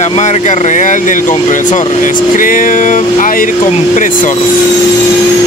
la marca real del compresor. Screw Air Compressor.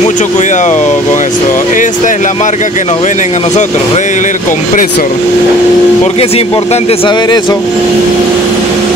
Mucho cuidado con eso. Esta es la marca que nos venden a nosotros, Regler Compressor. ¿Por qué es importante saber eso?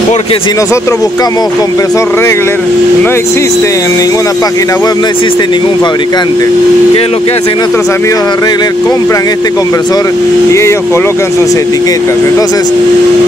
Porque si nosotros buscamos compresor Regler, no existe en ninguna página web, no existe ningún fabricante. ¿Qué es lo que hacen nuestros amigos de Regler? Compran este compresor y ellos colocan sus etiquetas. Entonces,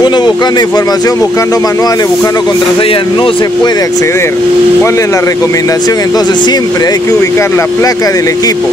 uno buscando información, buscando manuales, buscando contraseñas, no se puede acceder. ¿Cuál es la recomendación? Entonces, siempre hay que ubicar la placa del equipo.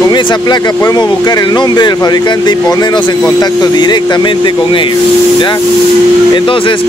Con esa placa podemos buscar el nombre del fabricante y ponernos en contacto directamente con ellos. ¿Ya? Entonces,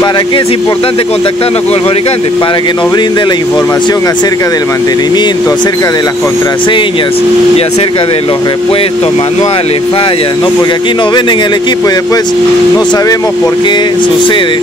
¿Para qué es importante contactarnos con el fabricante? Para que nos brinde la información acerca del mantenimiento, acerca de las contraseñas y acerca de los repuestos, manuales, fallas, ¿no? Porque aquí nos venden el equipo y después no sabemos por qué sucede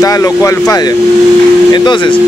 tal o cual falla. Entonces,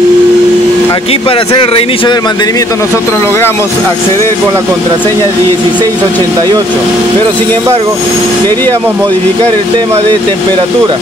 aquí para hacer el reinicio del mantenimiento nosotros logramos acceder con la contraseña 1688, pero sin embargo queríamos modificar el tema de temperatura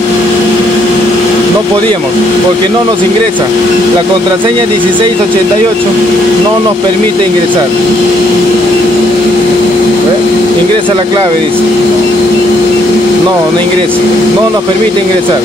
no podíamos porque no nos ingresa. La contraseña 1688 no nos permite ingresar. Ingresa la clave, dice. No, no ingresa. No nos permite ingresar.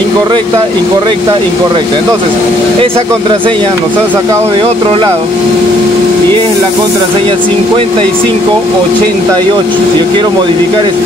Incorrecta, incorrecta, incorrecta. Entonces, esa contraseña nos ha sacado de otro lado y es la contraseña 5588. Si yo quiero modificar esto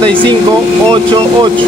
5588.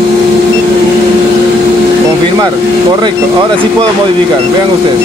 Confirmar, correcto. Ahora sí puedo modificar, vean ustedes.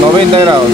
90 grados,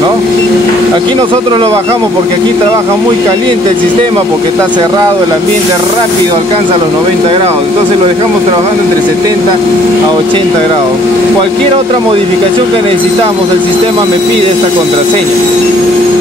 ¿no? Aquí nosotros lo bajamos porque aquí trabaja muy caliente el sistema porque está cerrado, el ambiente rápido alcanza los 90 grados. Entonces lo dejamos trabajando entre 70 a 80 grados. Cualquier otra modificación que necesitamos, el sistema me pide esta contraseña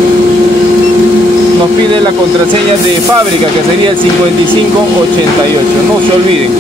pide la contraseña de fábrica que sería el 5588 no se olviden.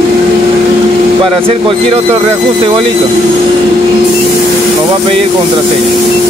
Para hacer cualquier otro reajuste igualito nos va a pedir contraseña.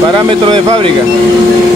Parámetro de fábrica.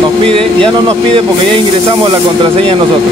Nos pide, ya no nos pide porque ya ingresamos la contraseña nosotros.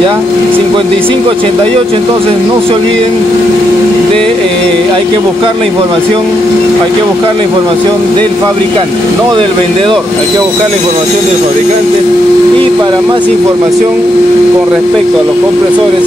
Ya 5588 entonces no se olviden de eh, hay que buscar la información hay que buscar la información del fabricante no del vendedor. Hay que buscar la información del fabricante y para más información con respecto a los compresores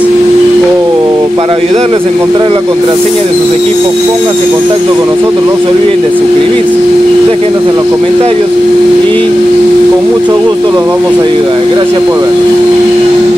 o para ayudarles a encontrar la contraseña de sus equipos pónganse en contacto con nosotros. No se olviden de suscribirse. Déjenos en los comentarios y con mucho gusto los vamos a ayudar. Gracias por ver